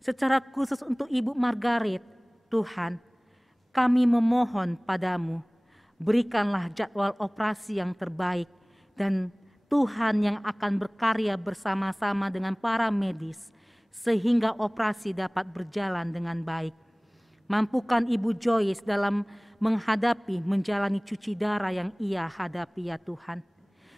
Secara khusus untuk Ibu Margaret, Tuhan, kami memohon padamu, berikanlah jadwal operasi yang terbaik dan Tuhan yang akan berkarya bersama-sama dengan para medis sehingga operasi dapat berjalan dengan baik. Mampukan Ibu Joyce dalam menghadapi menjalani cuci darah yang ia hadapi ya Tuhan.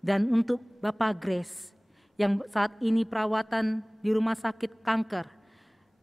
Dan untuk Bapak Grace yang saat ini perawatan di rumah sakit kanker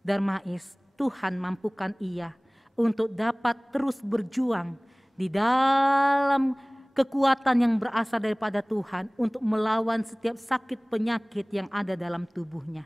Darmais, Tuhan mampukan ia untuk dapat terus berjuang di dalam kekuatan yang berasal daripada Tuhan untuk melawan setiap sakit penyakit yang ada dalam tubuhnya.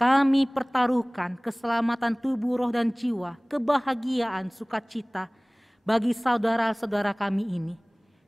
Kami pertaruhkan keselamatan tubuh, roh, dan jiwa, kebahagiaan, sukacita bagi saudara-saudara kami ini.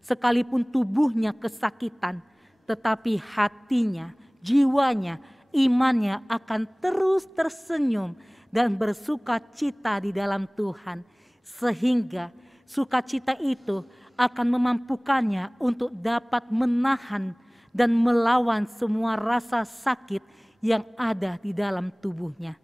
Sekalipun tubuhnya kesakitan, tetapi hatinya, jiwanya, imannya akan terus tersenyum dan bersuka cita di dalam Tuhan, sehingga sukacita itu akan memampukannya untuk dapat menahan dan melawan semua rasa sakit yang ada di dalam tubuhnya.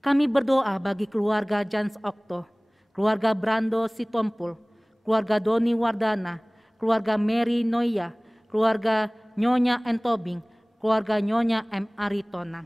Kami berdoa bagi keluarga Jans Okto, keluarga Brando Sitompul, keluarga Doni Wardana, keluarga Mary Noya, keluarga Nyonya Entobing, keluarga Nyonya M. Aritona.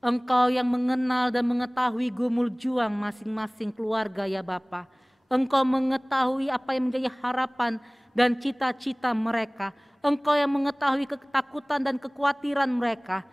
Engkau yang mengenal dan mengetahui gumul juang masing-masing keluarga ya Bapa. Engkau mengetahui apa yang menjadi harapan dan cita-cita mereka. Engkau yang mengetahui ketakutan dan kekhawatiran mereka.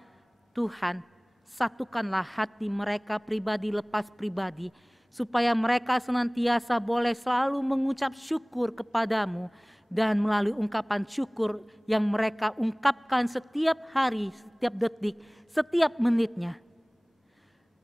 Tuhan, satukanlah hati mereka pribadi lepas pribadi supaya mereka senantiasa boleh selalu mengucap syukur kepadamu dan melalui ungkapan syukur yang mereka ungkapkan setiap hari, setiap detik, setiap menitnya.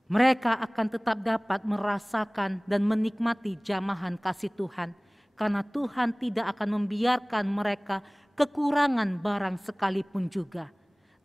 Mereka akan tetap dapat merasakan dan menikmati jamahan kasih Tuhan, karena Tuhan tidak akan membiarkan mereka kekurangan barang sekalipun juga.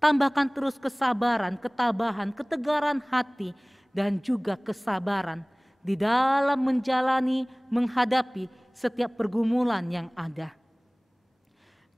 Tambahkan terus kesabaran, ketabahan, ketegaran hati, dan juga kesabaran di dalam menjalani, menghadapi setiap pergumulan yang ada.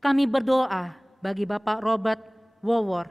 Kami berdoa bagi Bapak Robert Wowor,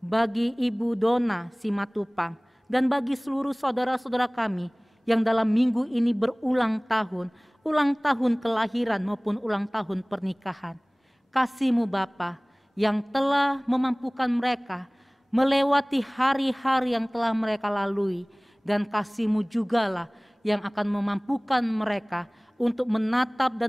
bagi Ibu Dona Simatupang, dan bagi seluruh saudara-saudara kami yang dalam minggu ini berulang tahun, ulang tahun kelahiran maupun ulang tahun pernikahan. Kasihmu Bapa yang telah memampukan mereka melewati hari-hari yang telah mereka lalui dan kasihmu jugalah yang akan memampukan mereka untuk menatap dan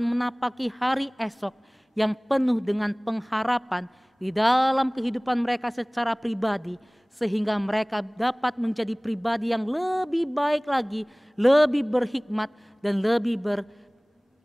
menapaki hari esok yang penuh dengan pengharapan di dalam kehidupan mereka secara pribadi sehingga mereka dapat menjadi pribadi yang lebih baik lagi, lebih berhikmat dan lebih ber,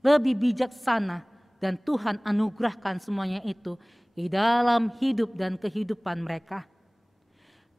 lebih bijaksana dan Tuhan anugerahkan semuanya itu di dalam hidup dan kehidupan mereka.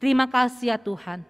Terima kasih ya Tuhan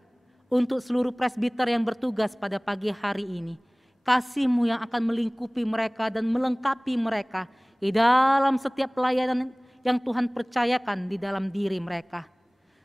untuk seluruh presbiter yang bertugas pada pagi hari ini. Kasihmu yang akan melingkupi mereka dan melengkapi mereka di dalam setiap pelayanan yang Tuhan percayakan di dalam diri mereka.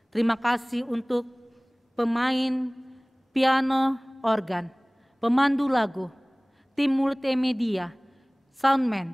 Terima kasih untuk pemain piano organ, pemandu lagu, tim multimedia, soundman.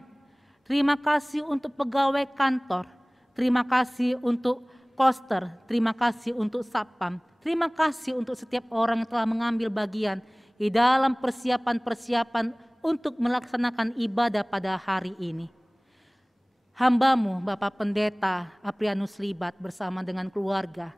Terima kasih untuk pegawai kantor. Terima kasih untuk koster. Terima kasih untuk sapam. Terima kasih untuk setiap orang yang telah mengambil bagian di dalam persiapan-persiapan untuk melaksanakan ibadah pada hari ini hambamu Bapak Pendeta Aprianus Libat bersama dengan keluarga.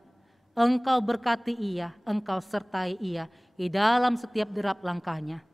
Engkau berkati ia, engkau sertai ia di dalam setiap derap langkahnya.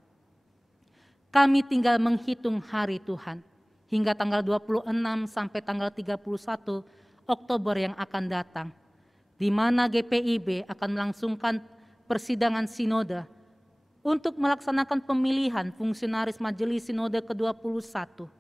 Kami tinggal menghitung hari Tuhan hingga tanggal 26 sampai tanggal 31 Oktober yang akan datang, di mana GPIB akan melangsungkan persidangan sinode untuk melaksanakan pemilihan fungsionaris Majelis Sinode ke-21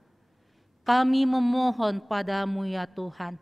kami memohon padamu ya Tuhan,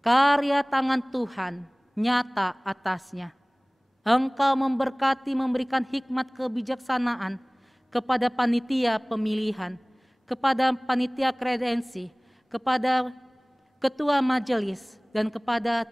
karya tangan Tuhan nyata atasnya. Engkau memberkati memberikan hikmat kebijaksanaan kepada panitia pemilihan, kepada panitia kredensi, kepada ketua majelis, dan kepada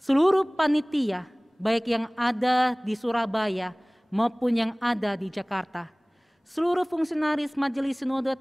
seluruh panitia, baik yang ada di Surabaya maupun yang ada di Jakarta, seluruh fungsionaris Majelis Sinode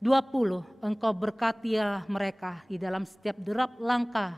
20, engkau berkatilah mereka di dalam setiap derap langkah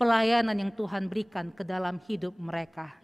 pelayanan yang Tuhan berikan ke dalam hidup mereka.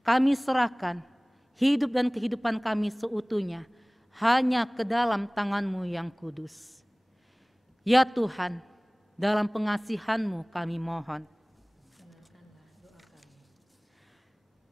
Kami serahkan hidup dan kehidupan kami seutuhnya hanya ke dalam tanganmu yang kudus. Ya Tuhan, dalam pengasihanmu kami mohon.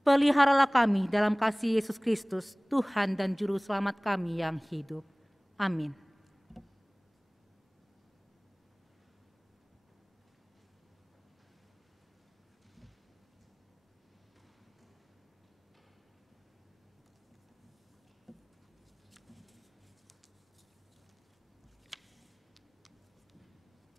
Peliharalah kami dalam kasih Yesus Kristus, Tuhan dan Juru Selamat kami yang hidup. Amin.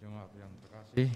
Jemaat terkasih,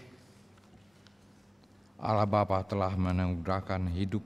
Allah Bapa telah menganugerahkan hidup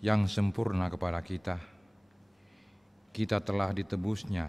yang sempurna kepada kita. Kita telah ditebusnya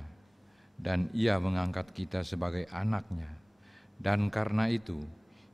dan ia mengangkat kita sebagai anaknya. Dan karena itu,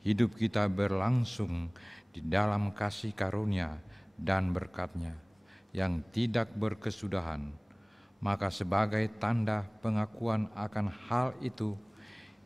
hidup kita berlangsung di dalam kasih karunia dan berkatnya yang tidak berkesudahan. Maka sebagai tanda pengakuan akan hal itu,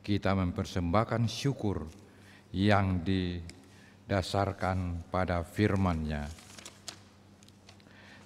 kita mempersembahkan syukur yang didasarkan pada firman-Nya.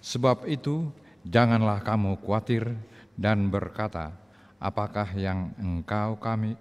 Sebab itu, janganlah kamu khawatir dan berkata, apakah yang engkau kami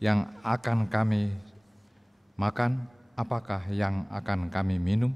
yang akan kami makan, apakah yang akan kami minum,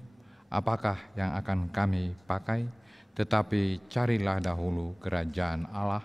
apakah yang akan kami pakai, tetapi carilah dahulu kerajaan Allah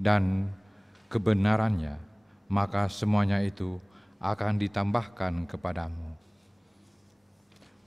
dan kebenarannya, maka semuanya itu akan ditambahkan kepadamu.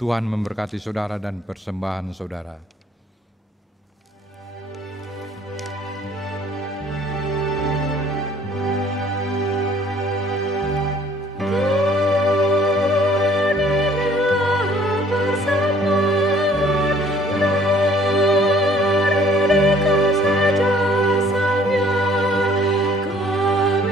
Tuhan memberkati saudara dan persembahan saudara.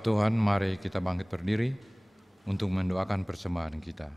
Tuhan, mari kita bangkit berdiri untuk mendoakan persembahan kita.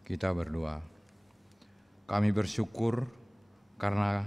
Kita berdoa. Kami bersyukur karena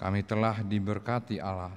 kami telah diberkati Allah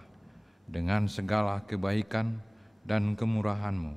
dengan segala kebaikan dan kemurahan-Mu.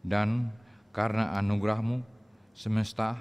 Dan karena anugerah-Mu semesta,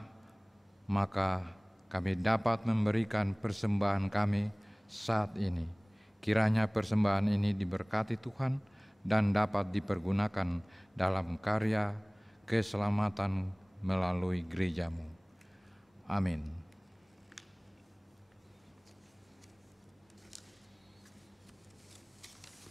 maka kami dapat memberikan persembahan kami saat ini. Kiranya persembahan ini diberkati Tuhan dan dapat dipergunakan dalam karya keselamatan melalui gerejamu. Amin.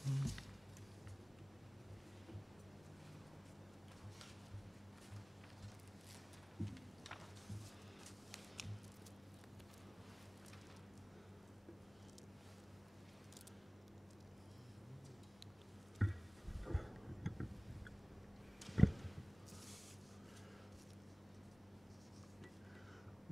Hmm.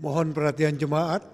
Mohon perhatian jemaat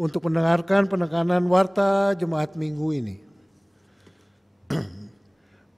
untuk mendengarkan penekanan warta jemaat minggu ini.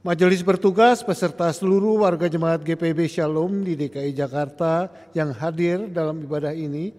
Majelis bertugas beserta seluruh warga jemaat GPB Shalom di DKI Jakarta yang hadir dalam ibadah ini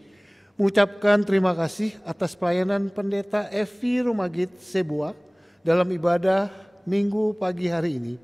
mengucapkan terima kasih atas pelayanan pendeta Evi Rumagit Sebua dalam ibadah minggu pagi hari ini.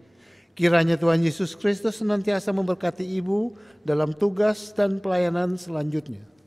Kiranya Tuhan Yesus Kristus senantiasa memberkati ibu dalam tugas dan pelayanan selanjutnya.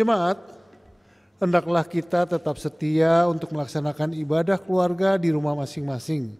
Jemaat, hendaklah kita tetap setia untuk melaksanakan ibadah keluarga di rumah masing-masing,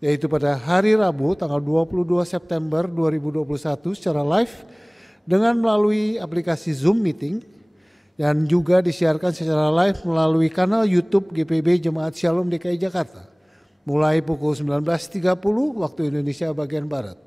yaitu pada hari Rabu tanggal 22 September 2021 secara live dengan melalui aplikasi Zoom Meeting dan juga disiarkan secara live melalui kanal YouTube GPB Jemaat Shalom DKI Jakarta mulai pukul 19.30 waktu Indonesia bagian Barat.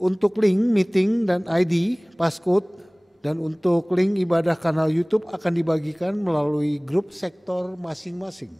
Untuk link meeting dan ID, passcode, dan untuk link ibadah kanal YouTube akan dibagikan melalui grup sektor masing-masing.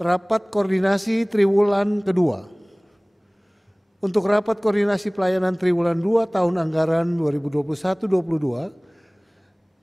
Rapat koordinasi triwulan kedua. Untuk rapat koordinasi pelayanan triwulan 2 tahun anggaran 2021-22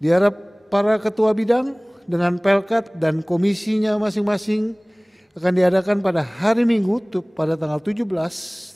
diharap para ketua bidang dengan pelkat dan komisinya masing-masing akan diadakan pada hari Minggu pada tanggal 17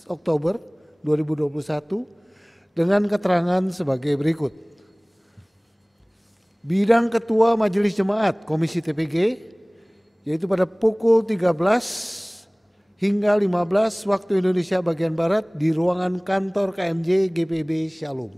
Oktober 2021 dengan keterangan sebagai berikut. Bidang Ketua Majelis Jemaat Komisi TPG yaitu pada pukul 13 hingga 15 waktu Indonesia bagian Barat di ruangan kantor KMJ GPB Shalom.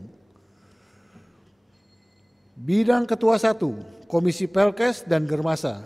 Bidang Ketua 1 Komisi Pelkes dan Germasa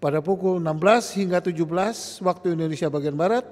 pada pukul 16 hingga 17 waktu Indonesia bagian Barat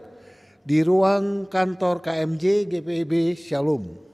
di ruang kantor KMJ GPB Shalom.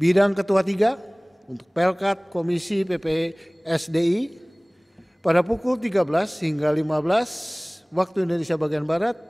Bidang Ketua 3 untuk Pelkat Komisi PPSDI pada pukul 13 hingga 15 waktu Indonesia bagian Barat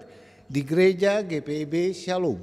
di Gereja GPIB Shalom.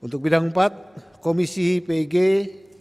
Untuk bidang 4, Komisi PG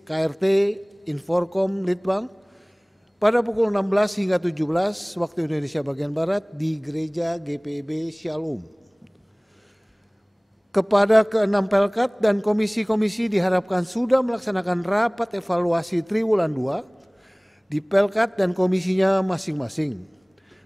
KRT Inforkom Litbang pada pukul 16 hingga 17 waktu Indonesia bagian Barat di Gereja GPIB Shalom. Kepada keenam Pelkat dan komisi-komisi diharapkan sudah melaksanakan rapat evaluasi triwulan 2 di Pelkat dan komisinya masing-masing.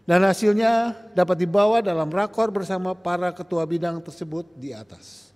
Dan hasilnya dapat dibawa dalam rakor bersama para ketua bidang tersebut di atas.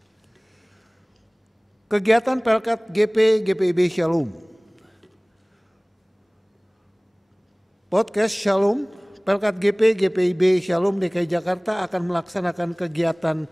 Kegiatan Pelkat GP GPIB Shalom. Podcast Shalom, Pelkat GP GPIB Shalom DKI Jakarta akan melaksanakan kegiatan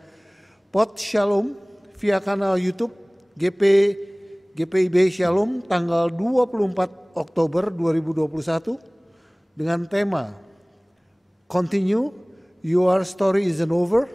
Pod Shalom via kanal YouTube GP GPIB Shalom tanggal 24 Oktober 2021 dengan tema Continue Your Story Isn't Over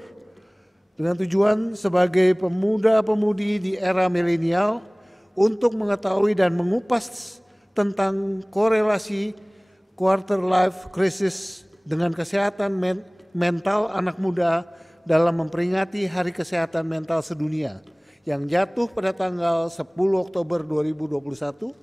dengan tujuan sebagai pemuda-pemudi di era milenial untuk mengetahui dan mengupas tentang korelasi quarter life crisis dengan kesehatan men- mental anak muda dalam memperingati Hari Kesehatan Mental Sedunia yang jatuh pada tanggal 10 Oktober 2021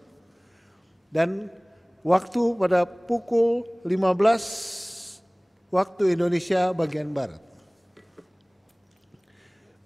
dan waktu pada pukul 15 waktu Indonesia bagian Barat.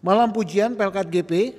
Malam pujian Pelkat GP,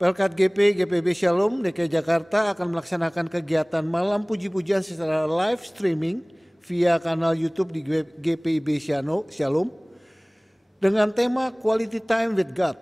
Pelkat GP GPB Shalom DKI Jakarta akan melaksanakan kegiatan malam puji-pujian secara live streaming via kanal YouTube di GPIB Shalom dengan tema Quality Time with God.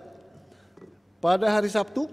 Pada hari Sabtu,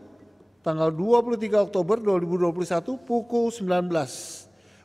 tanggal 23 Oktober 2021 pukul 19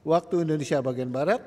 waktu Indonesia bagian Barat.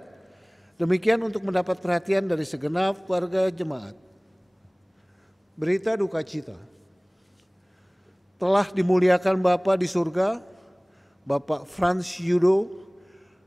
Demikian untuk mendapat perhatian dari segenap warga jemaat. Berita duka cita. Telah dimuliakan Bapa di surga, Bapak Franz Yudo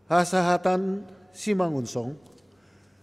Hasahatan Simangunsong,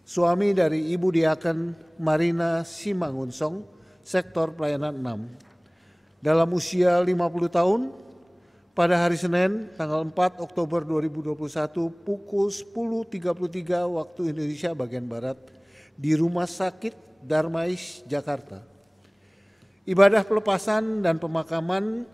suami dari Ibu Diaken Marina Simangunsong, sektor pelayanan 6. Dalam usia 50 tahun, pada hari Senin tanggal 4 Oktober 2021 pukul 10.33 waktu Indonesia bagian Barat di Rumah Sakit Darmais, Jakarta. Ibadah pelepasan dan pemakaman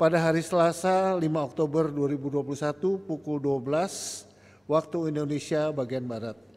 pada hari Selasa 5 Oktober 2021 pukul 12 waktu Indonesia bagian Barat.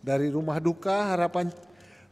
Dari Rumah Duka Harapan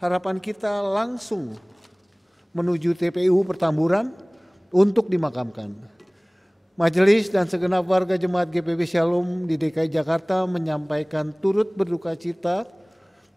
harapan kita langsung menuju TPU Pertamburan untuk dimakamkan. Majelis dan segenap warga jemaat GPB Shalom di DKI Jakarta menyampaikan turut berduka cita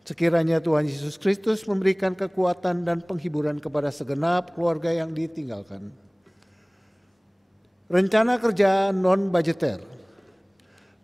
sekiranya Tuhan Yesus Kristus memberikan kekuatan dan penghiburan kepada segenap keluarga yang ditinggalkan. Rencana kerja non-budgeter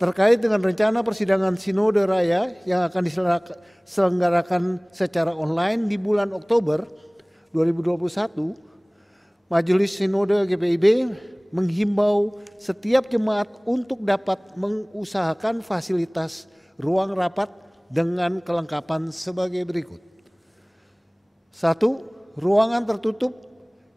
terkait dengan rencana persidangan Sinode Raya yang akan diselenggarakan secara online di bulan Oktober 2021, Majelis Sinode GPIB menghimbau setiap jemaat untuk dapat mengusahakan fasilitas ruang rapat dengan kelengkapan sebagai berikut. Satu, ruangan tertutup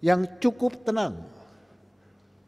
yang cukup tenang.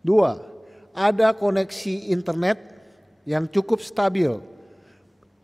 Dua, ada koneksi internet yang cukup stabil.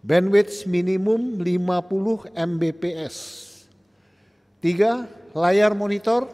Bandwidth minimum 50 Mbps. Tiga, layar monitor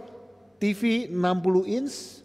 TV 60 inch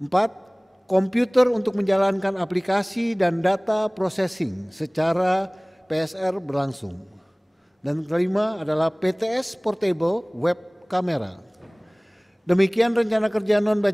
Empat, komputer untuk menjalankan aplikasi dan data processing secara PSR berlangsung. Dan kelima adalah PTS Portable Web Camera. Demikian rencana kerja non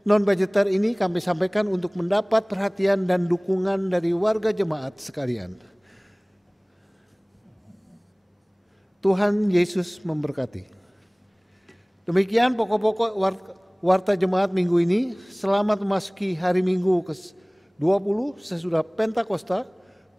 budget non budgeter ini kami sampaikan untuk mendapat perhatian dan dukungan dari warga jemaat sekalian. Tuhan Yesus memberkati. Demikian pokok-pokok warta jemaat minggu ini selamat memasuki hari minggu ke-20 sesudah Pentakosta.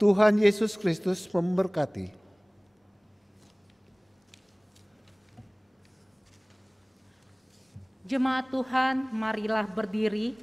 Tuhan Yesus Kristus memberkati. Jemaat Tuhan, marilah berdiri.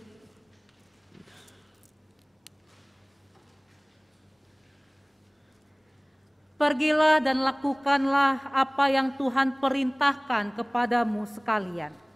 Pergilah dan lakukanlah apa yang Tuhan perintahkan kepadamu sekalian.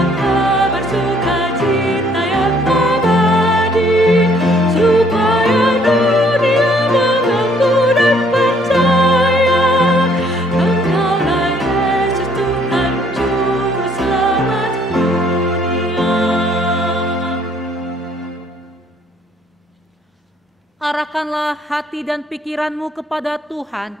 Pikiranmu kepada Tuhan,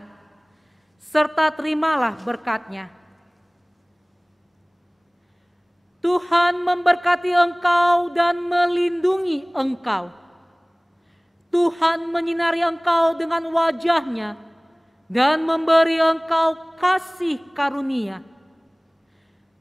serta terimalah berkatnya. Tuhan memberkati engkau dan melindungi engkau. Tuhan menyinari engkau dengan wajahnya dan memberi engkau kasih karunia.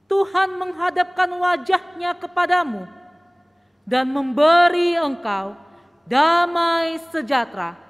Tuhan menghadapkan wajahnya kepadamu dan memberi engkau damai sejahtera.